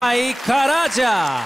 Ai Caragea!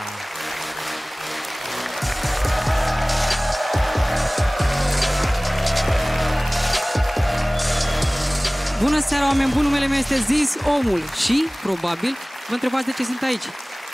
Bună seara, oameni buni, numele meu este Zis Omul și, probabil, vă întrebați de ce sunt aici.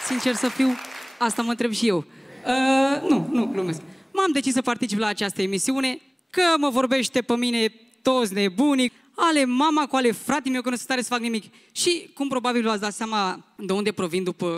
Sincer să fiu, asta mă întreb și eu. Uh, nu, nu, glumesc. M-am decis să particip la această emisiune, că mă vorbește pe mine toți nebunii, ale mama cu ale fratele meu, că nu sunt tare să fac nimic. Și, cum probabil v-ați dat seama de unde provin după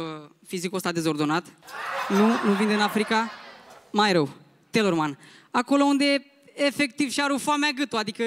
fizicul ăsta dezordonat, nu, nu vin din Africa, mai rău, Telorman. Acolo unde efectiv și-a rupt foamea gâtul, adică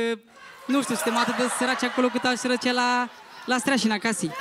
nu știu, suntem atât de săraci acolo cât al sărăcea la, la Streașina Casii.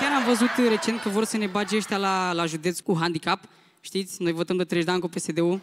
Chiar am văzut recent că vor să ne bage ăștia la, la județ cu handicap. Știți, noi votăm de 30 de ani cu PSD-ul.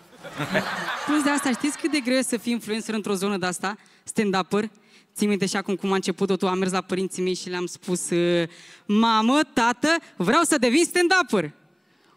Plus de asta, știți cât de greu e să fii influencer într-o zonă de asta, stand-upper? Ții minte și acum cum a început totul, am mers la părinții mei și le-am spus uh, Mamă, tată, vreau să devin stand-upper.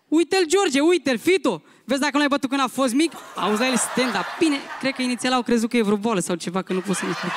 Uite-l, George, uite-l, Fito. Vezi dacă nu ai bătut când a fost mic? Auzi la el stand-up. Bine, cred că inițial au crezut că e vreo boală sau ceva, că nu pot să-mi explic.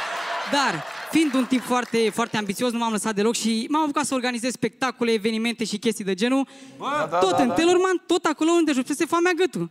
Dar, fiind un tip foarte, foarte ambițios, nu m-am lăsat deloc și m-am apucat să organizez spectacole, evenimente și chestii de genul. Bă, da, tot da, în da. Telorman, tot acolo unde jupsese foamea gâtul.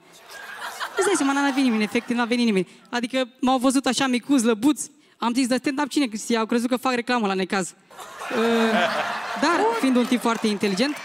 Îți dai seama, n-a venit nimeni, efectiv n-a venit nimeni. Adică m-au văzut așa micuț, lăbuți, am zis, de stand-up cine? Au crezut că fac reclamă la necaz. Uh, dar, fiind un tip foarte inteligent,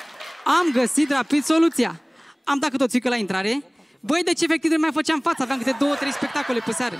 am găsit rapid soluția. Am dat câte o țică la intrare. Băi, de ce efectiv nu mai făceam față? Aveam câte două, trei spectacole pe seară.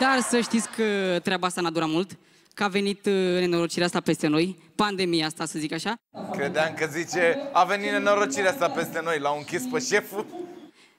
Dar să știți că treaba asta n-a durat mult, că a venit uh, nenorocirea asta peste noi, pandemia asta, să zic așa. Credeam că zice, a venit nenorocirea asta peste noi, l-au închis pe șeful.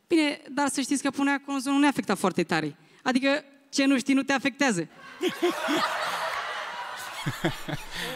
Bine, dar să știți că până acum nu ne afecta foarte tare. Adică, ce nu știi nu te afectează.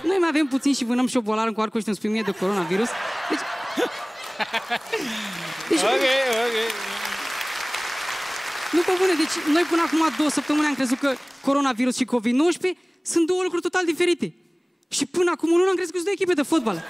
Noi mai avem puțin și vânăm șobolară cu arco și în spimie de coronavirus. Deci... deci ok, ok. Nu pe bune, deci noi până acum două săptămâni am crezut că coronavirus și COVID-19 sunt două lucruri total diferite. Și până acum nu am crezut că sunt două echipe de fotbal.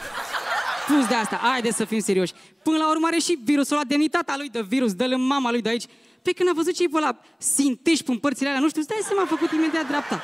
Plus de asta, haide să fim serioși. Până la urmă are și virusul ăla, demnitatea lui de virus, dă-l în mama lui de aici. Pe când a văzut ce e pe ăla, sintești în părțile alea, nu știu, stai să m-a făcut imediat dreapta.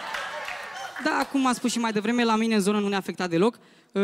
Da, cum am spus și mai devreme, la mine în zonă nu ne-a afectat deloc. Uh,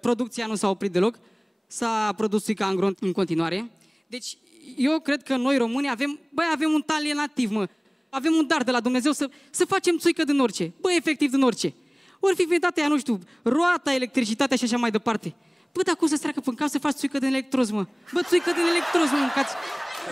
producția nu s-a oprit deloc. S-a produs suica în în continuare. Deci, eu cred că noi români avem, băi, avem un talent nativ, mă. Avem un dar de la Dumnezeu să, să facem țuică din orice. Băi, efectiv din orice. Ori fi inventat ea, nu știu, roata, electricitatea și așa mai departe. Bă, dar cum să treacă pe cap să faci țuică din electroz, mă? Bă, țuică din electroz, mă, mâncați.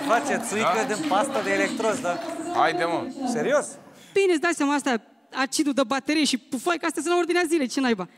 Face țuică da? din pasta de electroz, da? Haide, mă. Serios? Bine, îți dai seama asta, acidul de baterie și pufai, că astea sunt la ordinea zilei, ce naiba.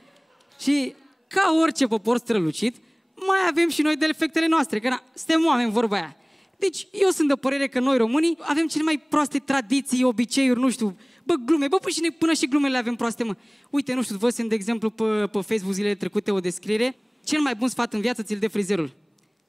Și ca orice popor strălucit, mai avem și noi defectele noastre, că na, suntem oameni, vorba aia. Deci eu sunt de părere că noi românii avem cele mai proaste tradiții, obiceiuri, nu știu, bă, glume, bă, până și, până și glumele avem proaste, mă. Uite, nu știu, vă sunt, de exemplu, pe, pe Facebook zilele trecute o descriere, cel mai bun sfat în viață ți-l de frizerul.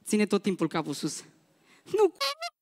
Ține tot timpul capul sus. Nu,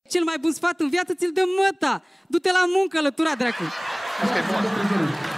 cel mai bun sfat în viață ți-l dă măta. Du-te la muncă, lătura, dracu.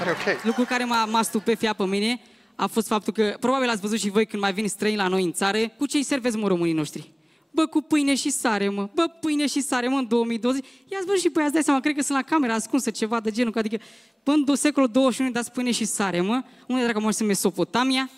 Okay, Lucrul care m-a, m-a stupefiat pe mine a fost faptul că, probabil ați văzut și voi când mai vin străini la noi în țară, cu ce-i servesc, mă, românii noștri? Bă, cu pâine și sare, mă. Bă, pâine și sare, mă, în 2020. I-ați văzut și pe ați dai seama, cred că sunt la camera ascunsă ceva de genul, adică, până în secolul 21 dați pâine și sare, mă. Unde dacă mă sunt Mesopotamia?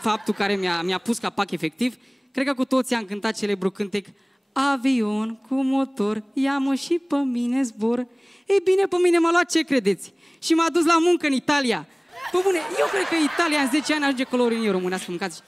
Faptul care mi-a, mi-a pus capac efectiv, cred că cu toții am cântat celebrul cântec Avion cu motor, ia-mă și pe mine zbor. Ei bine, pe mine m-a luat ce credeți? Și m-a dus la muncă în Italia. Pă bune, eu cred că Italia în 10 ani ajunge colorinii românească, mâncați.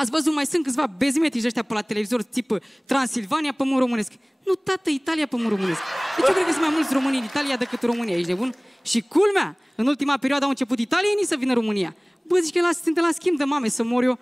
Ați văzut, mai sunt câțiva bezmetici ăștia pe la televizor, tip Transilvania, pământ românesc. Nu, tată, Italia, pământ românesc. Deci eu cred că sunt mai mulți români în Italia decât România, ești nebun? Și culmea, în ultima perioadă au început italienii să vină în România. Bă, zici că la, suntem la schimb de mame, să mor eu.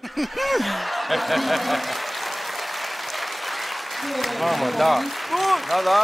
Mamă, da. Da, da.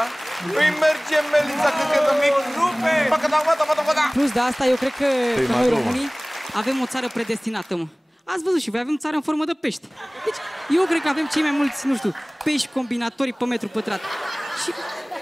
Păi mergem, Melissa, că că mic rupe. Facă da, da, da, da. Plus de asta, eu cred că, că noi românii avem o țară predestinată, mă. Ați văzut și voi avem țară în formă de pești. Deci, eu cred că avem cei mai mulți, nu știu, pești combinatori pe metru pătrat. Și,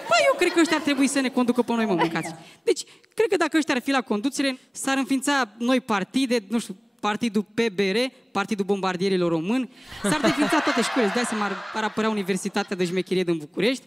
bă, eu cred că ăștia ar trebui să ne conducă pe noi, mă, mâncați. Deci, cred că dacă ăștia ar fi la conducere, s-ar înființa noi partide, nu știu, Partidul PBR, Partidul Bombardierilor Români, s-ar defința toate școlile, de seama ar, ar apărea Universitatea de Șmecherie din București.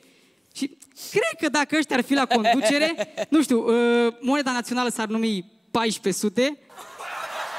Și cred că dacă ăștia ar fi la conducere, nu știu, uh, moneda națională s-ar numi 1400,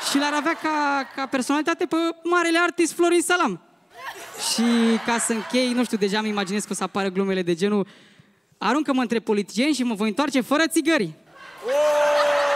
și l-ar avea ca, ca personalitate pe marele artist Florin Salam. Și ca să închei, nu știu, deja îmi imaginez că o să apară glumele de genul Aruncă-mă între politicieni și mă voi întoarce fără țigări.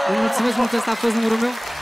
Îmi mulțumesc mult, ăsta a fost numărul meu. Bine, mă!